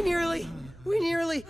We nearly, we nearly,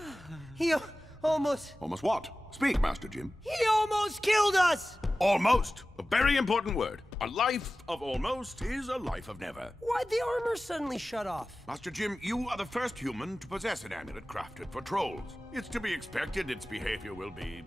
he almost, Almost what? Speak, Master Jim. he almost killed us! Almost. A very important word. A life of almost is a life of never. Why'd the armor suddenly shut off? Master Jim, you are the first human to possess an amulet crafted for trolls. It's to be expected its behavior will be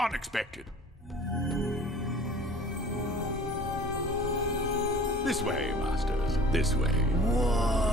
unexpected. This way, masters. This way. Whoa!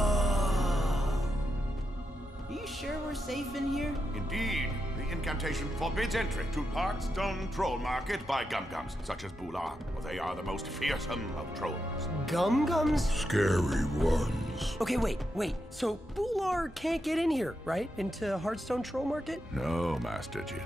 Are you sure we're safe in here? Indeed, the incantation forbids entry to Heartstone Troll Market by Gumm-Gumms such as Bular, for they are the most fearsome of trolls. Gumm Gumms? Scary ones. Okay, wait, wait. So Bular can't get in here, right? Into Heartstone Troll Market? No, Master Jim.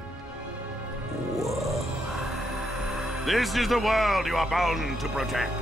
This is the world you are bound to protect.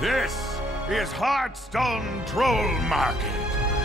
This is Heartstone Troll Market.